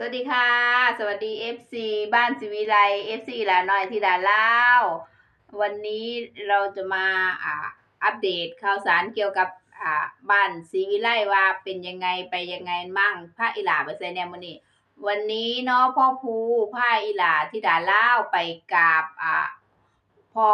สวัสดีค่ะ สวัสดี FC บ้านสิวิไล FC หลาน้อยที่ดาเล่าววันนี้เราจะมาอ่าอัปเดตข่าวสารเกี่ยวกับอ่าบ้านศรีวิไลว่าเป็นยังไงไปยังไงมั่งพระอิหลาไปใส่แนมอนี่วันนี้เนาะพ่อภูพระอิหลาที่ดาเล่าวไปกราบอ่าพ่อ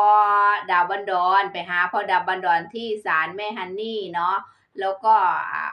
ดาวบันดอนไปหาพ่อดาวบันดอนที่ศาลแม่ฮันนี่เนาะแล้วก็อ่า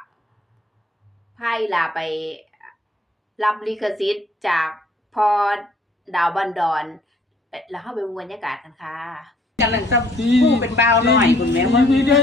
พระอิหลาไป รับลิขสิทธิ์จากพอดาวบันดอนแล้วเข้าไปดูบรรยากาศกันค่ะกำลังจะผู้เป็นบ่าวหน่อยคุณแม่ว่าไม่ได้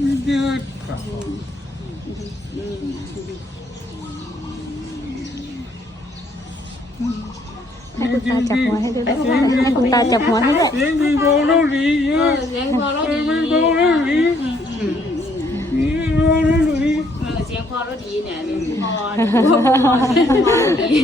ไม่ได้ให้คุณตาจับหัวให้ด้วยให้คุณตาจับหัวให้ด้วยเสียงมีโบลูดีเยอะเสียงพอเราเสีดียงมีโบลูดีมีโลูดี อเสียงพอเราดีเนี่ยเนี่ยพอดี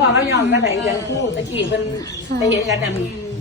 พอเรายอมกันไหนกันคู่ตะกี้เพิ่นไปเห็นกันนั่น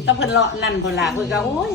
ต้องเพิ่นเลาะนั่นเพิ่นละเพิ่นก็โอ้ย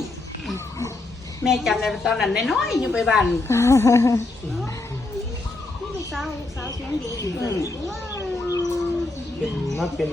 แม่จำได้ตอนนั้นน้อยๆอยู่ไปบ้านลูกสาวลูกสาวเสียงดีอืมเป็นนับเป็น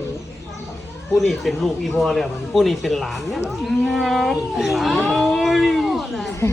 ผู้นี้เป็นลูกอีพอแล้วมันผู้นี้เป็นหลานเนี่ยหรอหลานเนี่ยเหรอโอ้ย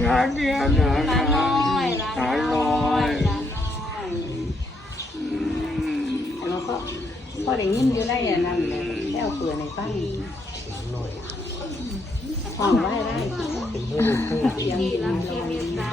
งานน้อยร้านหายน้อยยร้านน้อย แล้วก็ พอได้ยินอยู่ได้อันนั้นเลยแล้วเปิดในฟังหลานหน่อยห้องไว้ได้เป็นผู้ลูกผู้เสียงดีรับเสียงเมตตา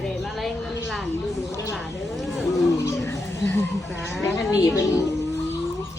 เรมาไล่เงินหลานดูดูได้หลานเด้อแล้วอันนี้เป็น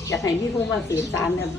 อยากให้พี่ผู้มาสื่อสารเนี่ย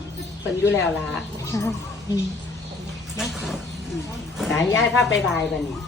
เป็นอยู่แล้วล่ะสายย้ายภาพไปบายบันนี้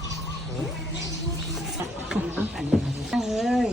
อันนี้เอ้ย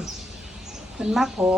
เพิ่นมาขอ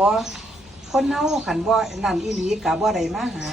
คนเฮาขันบ่นั่นอีหลีกะบ่ได้มาหา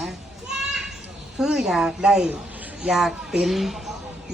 คืออยากได้ อยากเป็น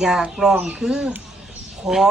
อยากลองคือ ขอ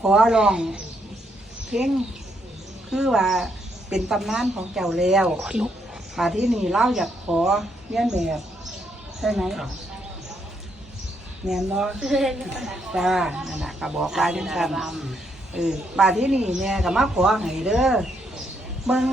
ขอลอง เพลงคือว่าเป็นตำนานของเจ้าแล้วมาที่นี่เล่าอยากขอเรียนแบบใช่ไหมแม่นบ่จ้านั่นน่ะก็บอกว่าจังซั่นเออบาที่นี่แม่ยก็มาขอให้เด้อมึง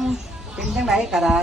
เป็นจังไดก็ได้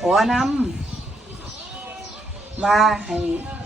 ขอนำว่าให้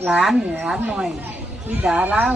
หลานหลานหน่อยพี่ดาเล่าว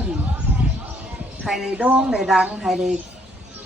ให้ได้โด่งได้ดังให้ได้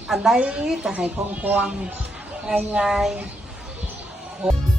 อันใดก็ให้คงควงง่ายๆ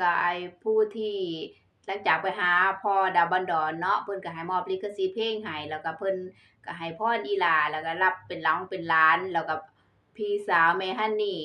ก็ไอ้ผู้ที่หลังจากไปหาพ่อดาวบันดอนเนาะเพิ่นก็ให้มอบลิขสิทธิ์เพลงให้แล้วก็เพิ่นก็ให้พ่อดีลาแล้วก็รับเป็นร้องเป็นล้าน แล้วก็พี่สาวแม่ฮันนี่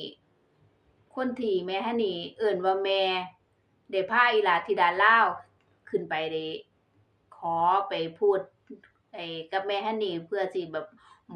คนที่แม่ฮันนี่เอิ่นว่าแม่ได้พาอีลาธิดาลาวขึ้นไปได้ขอไปพูดไอ้กับแม่ฮันนี่เพื่อสิแบบ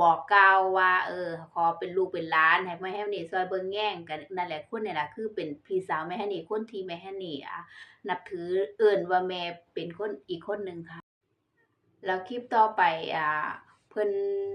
บอกกล่าวว่า เออ ขอเป็นลูกเป็นล้านให้แม่ฮันนี่ซอยเบิ่งแย่งกันนั่นแหละคนนี่ละคือเป็นพี่สาวแม่ฮันนี่คนที่แม่ฮันนี่อะนับถือเอิ่นว่าแม่เป็นคนอีกคนหนึ่งค่ะ แล้วคลิปต่อไปอ่าเพิ่น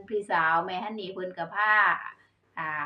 พี่สาวแม่ฮันนี่เพิ่นกับผ้าอ่า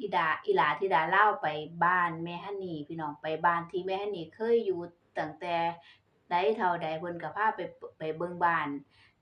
อีดาอีหลาที่ดาเล่าไปบ้านแม่ฮันนี่พี่น้องไปบ้านที่แม่ฮันนี่เคยอยู่ตั้งแต่ใดเท่าใดเพิ่นกับผ้าไปไปเบิ่งบ้าน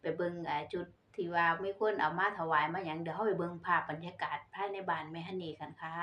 ไปเบิ่งอ่าจุด ที่ว่าไม่ควรเอามาถวายมาหยังเดี๋ยวเฮาไปเบิ่งภาพบรรยากาศภายในบ้านแม่ฮันนี่กันค่ะ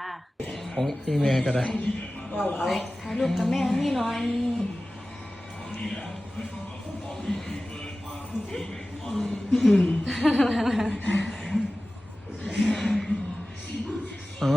ของอีแม่ก็ได้ถ่ายรูปกับแม่นี่หน่อยอ๋อ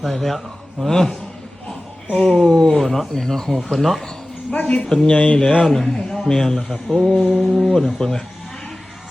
ได้แล้วอ๋อโอ้เนาะนี่เนาะโหคนเนาะบ่คิดเป็นไงแล้วนี่แม่นล่ะครับ โอ้นี่คนไง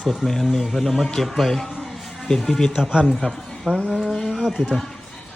สุดแม่นนี่เพิ่นเอามาเก็บไว้เป็นพิพิธภัณฑ์ครับป้าดติดตัว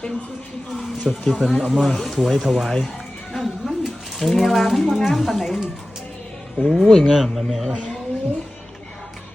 เป็นชุดที่เพิ่นสุดที่เพิ่นเอามาถวายถวายนั่นมันแม่ว่ามันบ่งามปานใดนี่โอ้ยงามนะแม่เอ้ย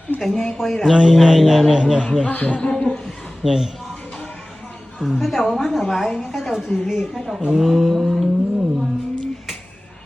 มันก็ใหญ่กว่าอีหลาใหญ่ใหญ่ใหญ่แม่ใหญ่ใหญ่ใหญ่ใหญ่อืมเขาเจ้าเอามาถวายเขาเจ้าถือเลขเขาเจ้าอืม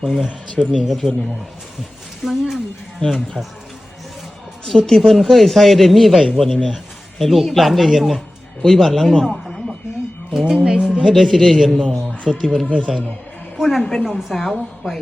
มันไงชุดนี้กับชุดนี้บ่มางามงามครับ สุดที่เพิ่นเคยใส่ได้มีไว้บ่นี่แม่ให้ลูกหลานได้เห็นเนี่ยปุ้ยบ้านหลังเนาะกำลังบอกนี่อ๋อให้ได้สิได้เห็นเนาะสุดที่เพิ่นเคยใส่เนาะผู้นั้นเป็นน้องสาวข่อย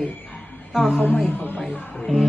ต่อเขาไม่เข้าไป อื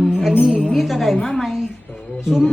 มอันนี้มีแต่ใดมาใหม่ซุ่ม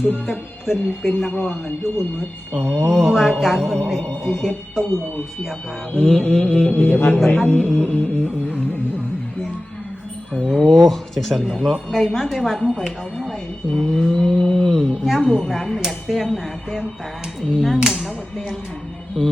ชุดแต่เพิ่นเป็นนักร้องนั่นอยู่อุ่นหมดอ๋อเพราะว่าอาจารย์เพิ่นได้สิเฮ็ดตู้เสียผ้าเพิ่อืนมอืมอืมอืมอืมอืมอืมอืมอืมอืมอืมเนี่ย โอ้จังสันดอกเนาะได้มาแต่วัดมันข่อยเอามาไว้อืมย่ามลูกหลานมาอยากแต่งหน้าแต่งตาอืมนั่งนั่นแล้วก็แต่งหน้าอื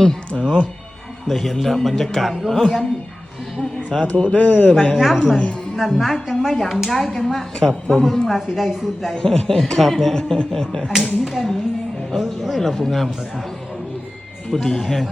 มเอาได้เห็นแล้วบรรยากาศโรงเนาะเรียนสาธุเด้อบัแม่ดย้ำมันนั่นมาจังมายามย้ายจังมาครับผมมาเบิ่งว่าสิได้สุดใดครับแม่อันนี้มีแต่นี้แน่เอ้ยเราผู้งามครับผู้ดีแฮง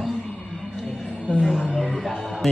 อืมอันนี้ก็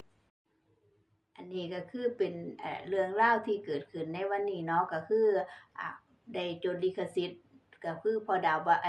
คือเป็นเรื่องเล่าที่เกิดขึ้นในวันนี้เนาะก็คือได้จดลิขสิทธิ์ก็คือพอดาวไอ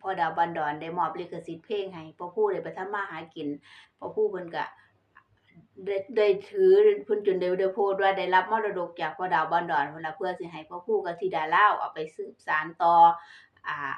พอดาวบันดอนได้มอบลิขสิทธิ์เพลงให้พ่อผู้ได้ไปทำมาหากินพ่อผู้เพิ่นก็ได้ได้ถือเพิ่นจนได้ได้โพสว่าได้รับมรดกจากพ่อดาวบันดอนเพิ่นละเพื่อสิให้พ่อผู้กับธิดาเล่าเอาไปสืบสานต่ออ่า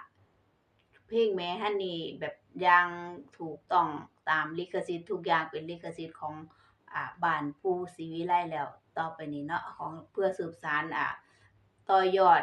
เพลงแม่ฮันนี่แบบย่างถูกต้องตามลิขสิทธิ์ทุกอย่างเป็นลิขสิทธิ์ของ อ่าบ้านผู้ศรีวิไลแล้วต่อไปนี้เนาะของเพื่อสืบสานอ่าต่อยอด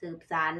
สืบสาน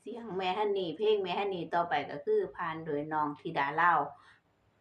เสียงแม่ฮันนี่เพลงแม่ฮันนี่ต่อไปก็คือผ่านโดยน้องธิดาเล่า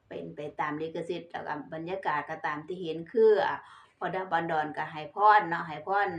เป็นไปตามลิขสิทธิ์แล้วก็บรรยากาศก็ตามที่เห็นคืออะพอดาบันดอนก็ให้พรเนาะให้พร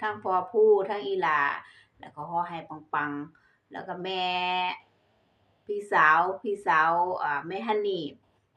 ทั้งพ่อผู้ทั้งอีหลา แล้วก็ขอให้ปังๆ แล้วก็แม่ พี่สาว พี่สาวอ่าแม่ฮันนี่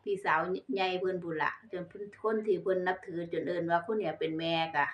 พี่สาวใหญ่เพิ่นพุ่นละจนเพิ่นคนที่เพิ่นนับถือจนเอินว่าคนเนี่ยเป็นแม่กะ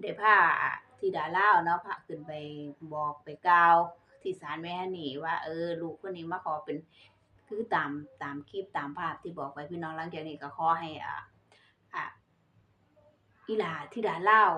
ได้พาธิดาล่าวเนาะพาขึ้นไปบอกไปกล่าวที่ศาลแม่ฮันนี่ว่าเออลูกคนนี้มาขอเป็นคือตามตามคลิปตามภาพที่บอกไว้พี่น้องหลังจากนี้ก็ขอให้อ่าอ่าอีหลาธิดาล่าว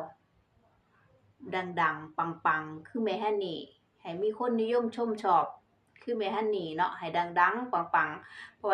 ดังๆ ปังๆ คือแม่ฮันนี่ให้มีคนนิยมชมชอบ คือแม่ฮันนี่เนาะให้ดังๆ ปังๆเพราะ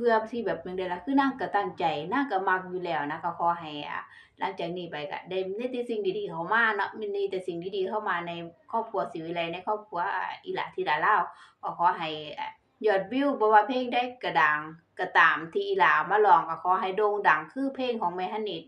พื่อที่แบบเป็นเดละคือนางก็ตั้งใจนางก็มักอยู่แล้วนะก็ขอให้อะหลังจากนี้ไปก็ได้มีแต่สิ่งดีๆเข้ามาเนาะมีแต่สิ่งดีๆเข้ามาในครอบครัวศิวิไลในครอบครัวอีหลาธิดาลาก็ขอให้อ่ยอดวิวบ่ว่าเพลงได้กระดังก็ตามที่อีหลามาลองก็ขอให้โด่งดังคือเพลงของแม่ฮันนี่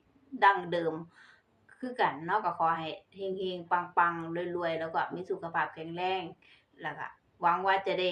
ดังเดิมคือกันเนาะก็ขอให้เฮงๆปังๆรวยๆแล้วก็มีสุขภาพแข็งแรงแล้วก็หวังว่าจะได้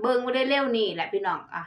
เบิ่งบ่ได้เร็วนี้แหละพี่น้องอะ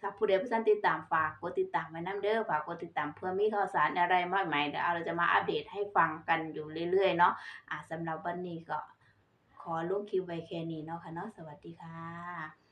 ถ้าผู้ใดผู้สันติดตามฝากกดติดตามไว้น้ำเด้อฝากกดติดตามเพื่อมีข่าวสารอะไรมากมายเดี๋ยวเราจะมาอัปเดตให้ฟังกันอยู่เรื่อยๆเนาะอะสำหรับวันนี้ก็ขอลงคิวไว้แค่นี้เนาะค่ะเนาะสวัสดีค่ะ